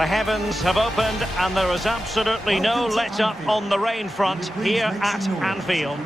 The heavens have opened and there is absolutely no let-up on the rain front here at Anfield.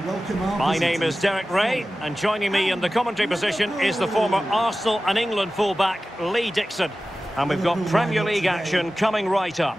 My name is Derek Ray and joining me in the commentary position is the former Arsenal and England fullback Lee Dixon. And we've got Premier League action coming right up.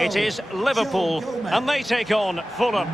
It is Liverpool and they take on Fulham.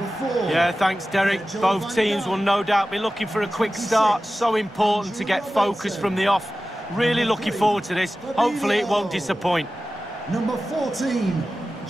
Yeah, thanks Derek. Both teams will no doubt be looking for a quick start. So important to get focus from the off. Really looking forward to this. Hopefully it won't disappoint. Number 14,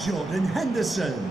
Jordan Henderson.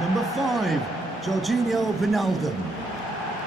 Number 5, Georginio Wijnaldum.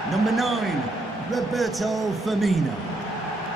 Number 9, Roberto Firmino.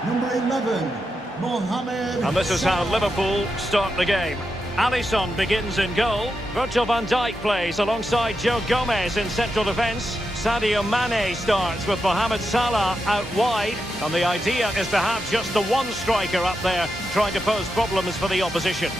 Number 11, Mohamed And this is how Liverpool start the game. Alisson begins in goal. Virgil van Dijk plays alongside Joe Gomez in central defence. Sadio Mane starts with Mohamed Salah out wide. And the idea is to have just the one striker up there trying to pose problems for the opposition.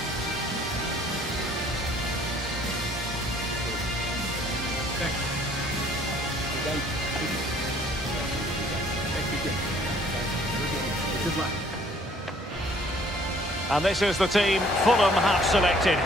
And this is the team Fulham have selected.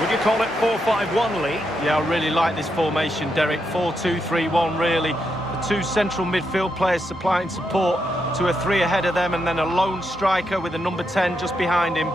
Would you call it 4-5-1, Lee? Yeah, I really like this formation, Derek. 4-2-3-1, really. The two central midfield players supplying support to a three ahead of them and then a lone striker with a number 10 just behind him.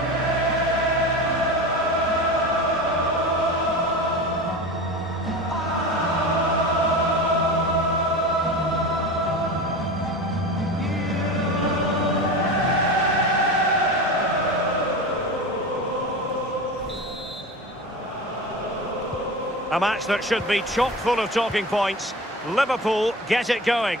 A match that should be chock full of talking points. Liverpool get it going.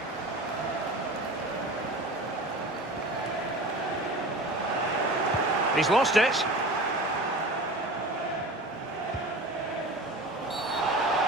He's lost it.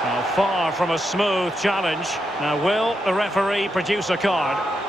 Now far from a smooth challenge. Now will the referee produce a card?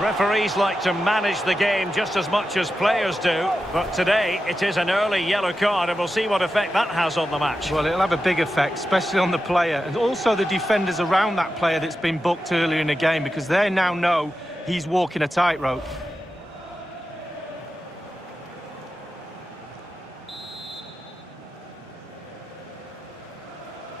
Referees like to manage the game just as much as players do, but today it is an early yellow card and we'll see what effect that has on the match. Well, it'll have a big effect, especially on the player and also the defenders around that player that's been booked earlier in the game because they now know he's walking a tightrope.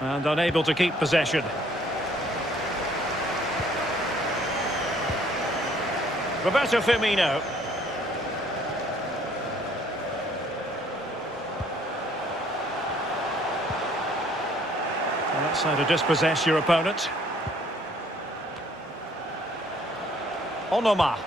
And unable to keep possession. Roberto Firmino. Well, that's how to dispossess your opponent. Onomah.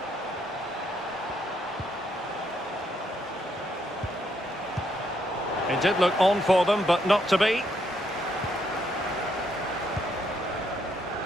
It did look on for them, but not to be.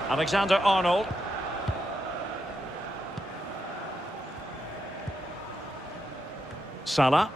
Alexander Arnold. Salah.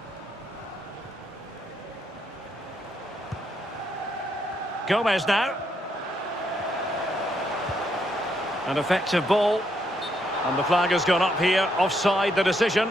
Gomez now. An effective ball. And the flag has gone up here, offside the decision.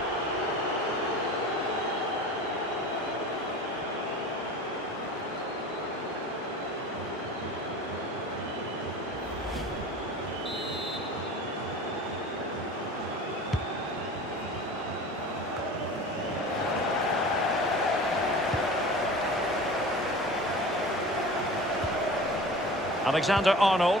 Alexander Arnold.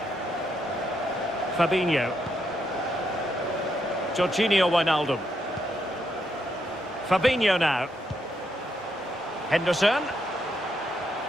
Fabinho. Georginio Wijnaldum. Fabinho now. Henderson.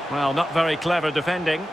Well, not very clever defending.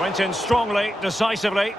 Went in strongly, decisively.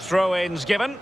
Throw-ins given.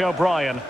Joe Bryan.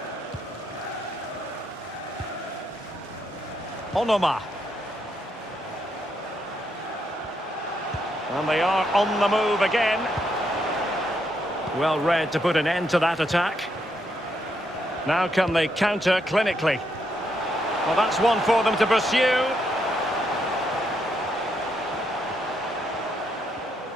Onomah. And they are on the move again. Well read to put an end to that attack. Now can they counter clinically? Well, that's one for them to pursue.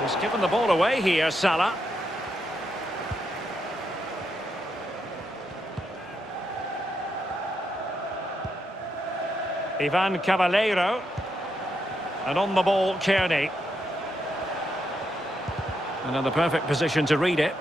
He's given the ball away here, Salah. Ivan Cavaleiro. And on the ball, Kearney. Another perfect position to read it.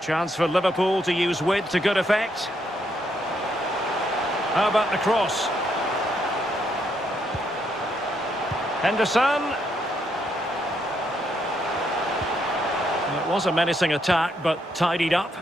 Chance for Liverpool to use width to good effect. How about the cross? Henderson. It was a menacing attack, but tidied up.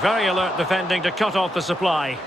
Very alert defending to cut off the supply.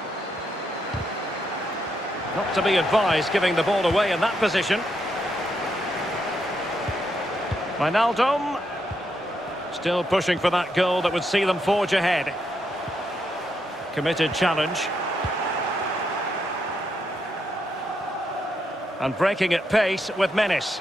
Not to be advised giving the ball away in that position. Wijnaldum. Still pushing for that goal that would see them forge ahead. Committed challenge. And breaking at pace with menace.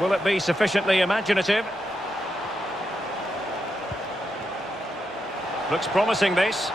Will it be sufficiently imaginative? Looks promising this.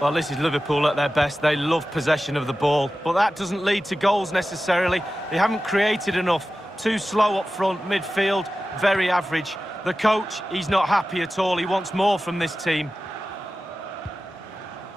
Well, this is Liverpool at their best. They love possession of the ball, but that doesn't lead to goals necessarily. They haven't created enough. Too slow up front, midfield, very average. The coach, he's not happy at all. He wants more from this team.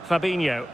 Fabinho.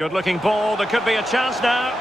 Good-looking ball. There could be a chance now.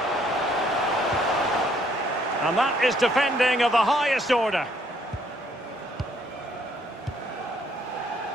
And that is defending of the highest order.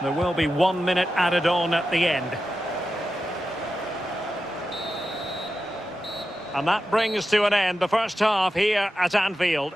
There will be one minute added on at the end. And that brings to an end the first half here at Anfield.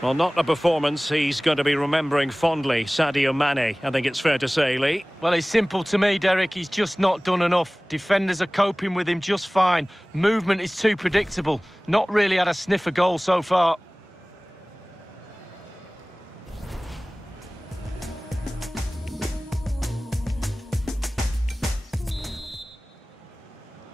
Well, not a performance he's going to be remembering fondly, Sadio Mane, I think it's fair to say, Lee. Well, it's simple to me, Derek. He's just not done enough. Defenders are coping with him just fine. Movement is too predictable. Not really had a sniff of goal so far.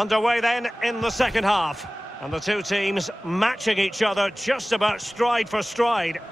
Underway then in the second half. And the two teams matching each other just about stride for stride.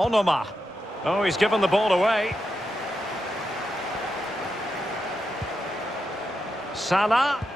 Onomah. Oh, he's given the ball away. Salah.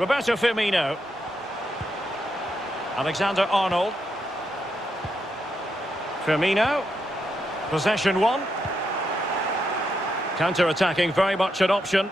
Roberto Firmino. Alexander Arnold. Firmino. Possession one. Counter-attacking, very much an option.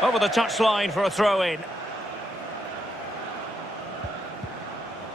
Over the touchline for a throw-in.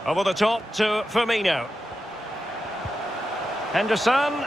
Over the top to Firmino. Henderson.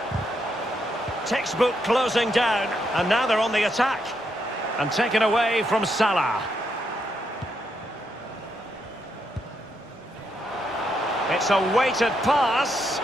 Textbook closing down. And now they're on the attack. And taken away from Salah. It's a weighted pass.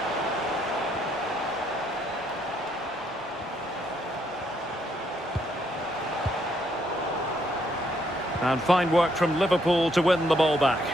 And fine work from Liverpool to win the ball back.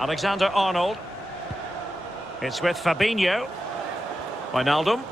Alexander Arnold. It's with Fabinho. Wijnaldum.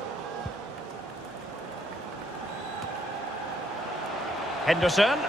Henderson.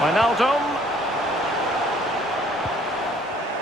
Wijnaldum.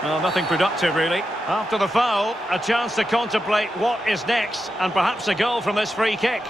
Well, nothing productive, really. After the foul, a chance to contemplate what is next, and perhaps a goal from this free kick.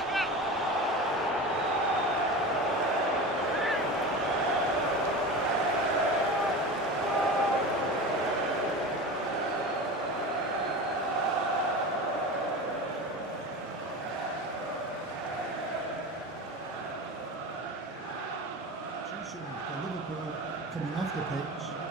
coming off the pitch.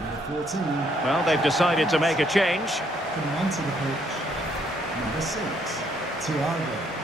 Number 14. Well, they've decided to make a change. Coming onto the pitch. Number 6. Thiago.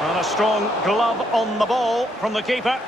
And a strong glove on the ball from the keeper.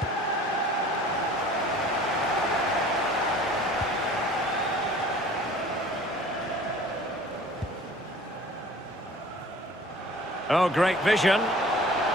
Oh, great vision.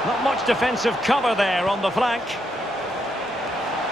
Not much defensive cover there on the flank.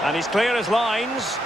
And he's clear as lines.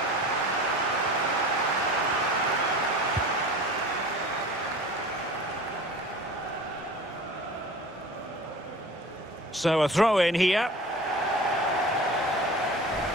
So a throw in here.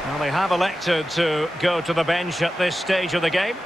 Now well, they have elected to go to the bench at this stage of the game.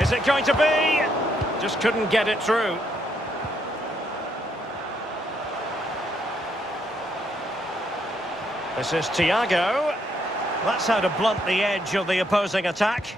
Is it going to be? Just couldn't get it through. This is Thiago. That's how to blunt the edge of the opposing attack.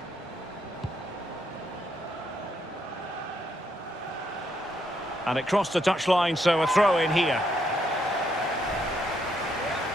And it crossed the touchline, so a throw in here.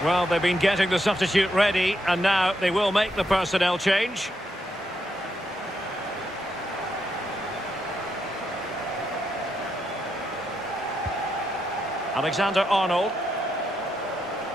Well, they've been getting the substitute ready, and now they will make the personnel change. Alexander Arnold.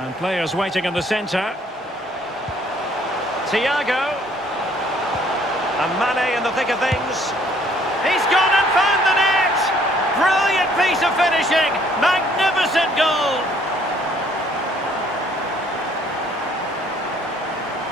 And players waiting in the centre. Thiago. And Mane in the thick of things. He's gone and found the net! Brilliant piece of finishing! Magnificent goal!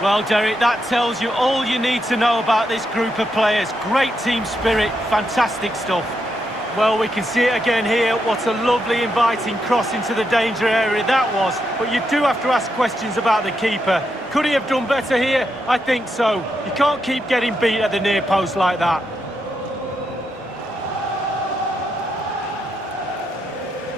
Well, Derek, that tells you all you need to know about this group of players. Great team spirit, fantastic stuff. Well, we can see it again here. What a lovely, inviting cross into the danger area that was. But you do have to ask questions about the keeper. Could he have done better here? I think so. You can't keep getting beat at the near post like that.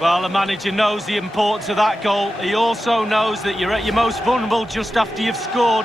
Well, the manager knows the importance of that goal. He also knows that you're at your most vulnerable just after you've scored.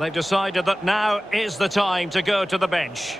They've decided that now is the time to go to the bench.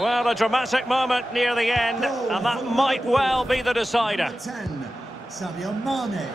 Well, a dramatic moment near the end, and that might well be the decider. 10, Sadio Mane.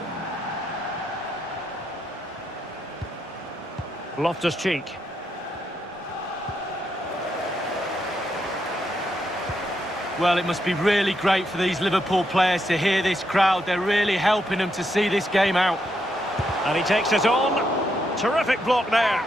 Loftus-Cheek. Well, it must be really great for these Liverpool players to hear this crowd. They're really helping them to see this game out. And he takes it on. Terrific block there.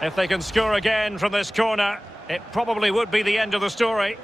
If they can score again from this corner, it probably would be the end of the story.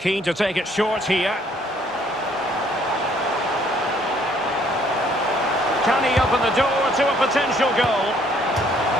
Keen to take it short here. Can he open the door to a potential goal?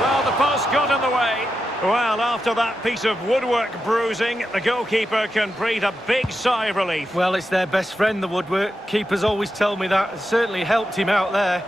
Well, the post got in the way. Well, after that piece of woodwork bruising, the goalkeeper can breathe a big sigh of relief. Well, it's their best friend, the woodwork. Keepers always tell me that. It certainly helped him out there.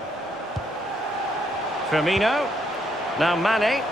Firmino. Now Mane.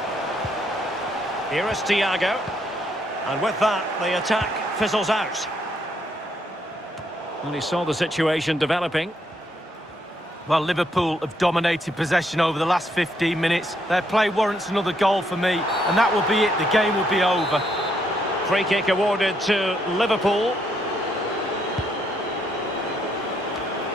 Here is Thiago. And with that, the attack fizzles out. And he saw the situation developing. Well, Liverpool have dominated possession over the last 15 minutes. Their play warrants another goal for me, and that will be it. The game will be over. Free kick awarded to Liverpool.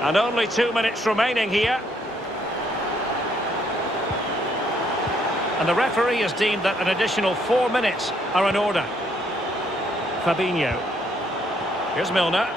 And only two minutes remaining here. And the referee has deemed that an additional four minutes are in order. Fabinho. Here's Milner.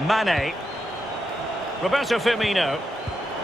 Mane. Roberto Firmino.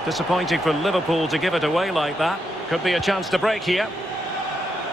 Disappointing for Liverpool to give it away like that. Could be a chance to break here.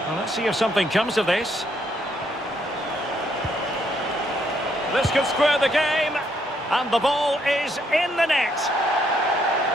Well, let's see if something comes of this. This could square the game. And the ball is in the net.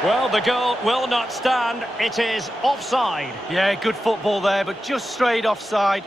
Well, the goal will not stand. It is offside. Yeah, good football there, but just straight offside.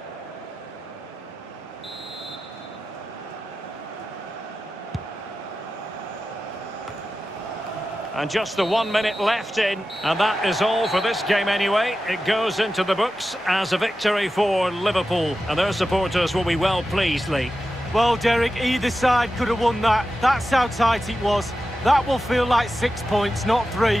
And just the one minute left in. And that is all for this game anyway. It goes into the books as a victory for Liverpool. And their supporters will be well pleased, Lee. Well, Derek, either side could have won that. That's how tight it was. That will feel like six points, not three.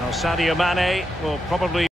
Now, Sadio Mane will probably...